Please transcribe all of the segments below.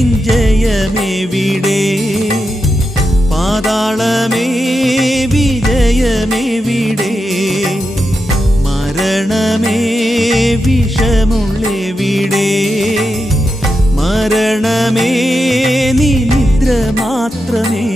നിദ്രമാത്രമേ പാതാളമേ വിജയമെവിടെ മരണമേ വിഷമുള്ളെവിടെ മരണമേ നിദ്ര മാത്രമേ.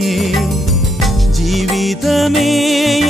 ജീവിതമേ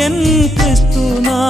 എൻ ക്രിസ്തുനാഥനായി.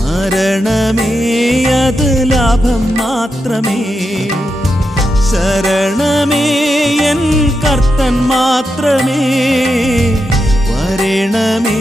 മരണമേ അത് ലാഭം മാത്രമേ. ശരണമേ എൻ കർത്തൻ മാത്രമേ. വരണമേ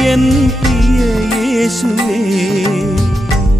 എൻ പ്രിയ യേശുവേ.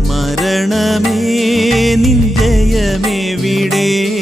മരണമേ നിൻ വിടേ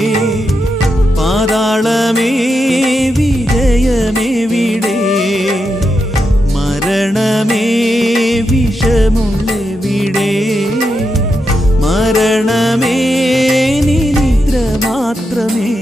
മാത്രമേ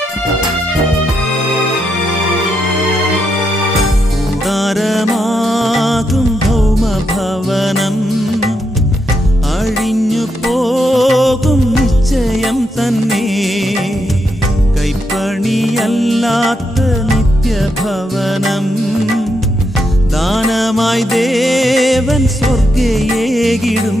സ്വർഗയേകിടും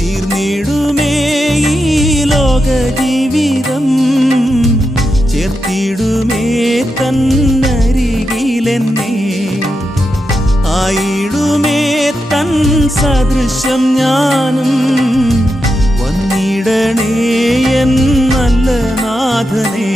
തീർന്നിടുമേ ഈ ലോക ജീവിതം ചേർത്തിടുമേ തന്നരികിലെന്നെ. ആയിടുമേ തൻ സദൃശ്യം ഞാനും. വന്നിടണേ എൻ നല്ല നാഥനേ.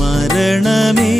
മരണമേ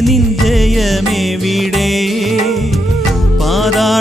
നിൻ ജയമെവിടെ.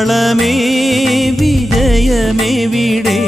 പാതാളമേ വിജയമെവിടെ?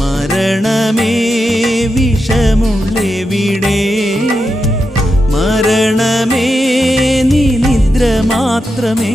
മരണമേ വിഷമുള്ളെവിടെ? മരണമേ നീ നിദ്ര മാത്രമേ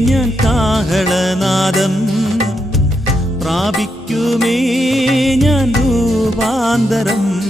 ഞാൻ കാഹളനാദം പ്രാപിക്കുമേ ഞാൻ രൂപാന്തരം.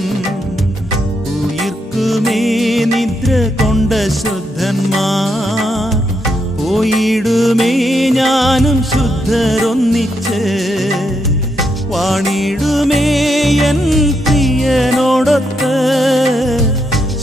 ഉയർക്കുമേ നിദ്ര കൊണ്ട ശുദ്ധന്മാർ. പോയിടുമേ ഞാനും ശുദ്ധരൊന്നിച്ച്. വാണിടുമേ എൻ പ്രിയനോടൊത്ത്.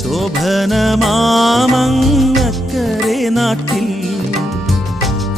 ശോഭനമാമങ്ങക്കരെ നാട്ടിൽ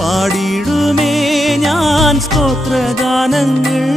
പാടിടുമേ ഞാൻ സ്തോത്രഗാനങ്ങൾ.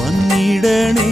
വന്നിടണേ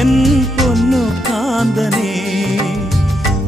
എൻ പൊന്നു കാന്തനേ.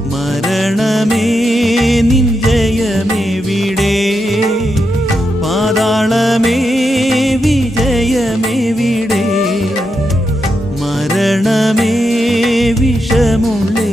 മരണമേ നിൻ വിടേ. പാതാളമേ വിജയമേ വിടേ. മരണമേ വിഷമുള്ളെവിടെ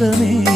മാത്രമേ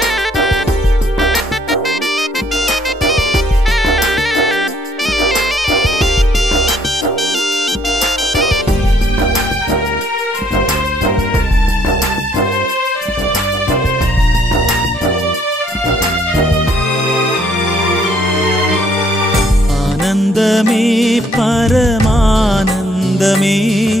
പരമാനന്ദമേ.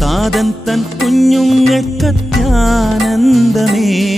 താതൻ തൻ കുഞ്ഞുങ്ങൾക്കത്യാനന്ദമേ.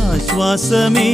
ആശ്വാസമേ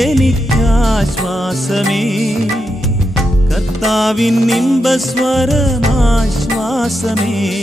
എനിക്കാശ്വാസമേ. കർത്താവിൻ നിമ്പസ്വരമാശ്വാസമേ.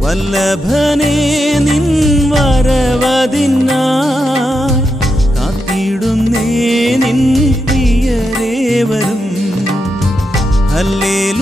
വല്ലഭനേ നിൻ വരവതിനായി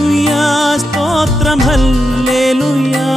ഹല്ലേലുയാ സ്തോത്രം ഹല്ലേലുയാ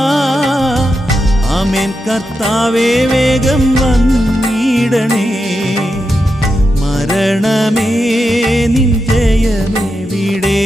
ആമേൻ കർത്താവേ വേഗം വന്നിടണേ. മരണമേ നിൻ ജയമേ വിടേ.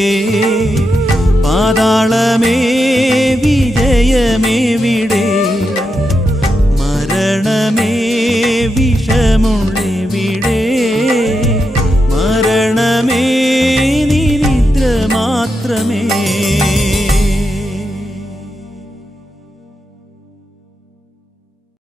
പാതാളമേ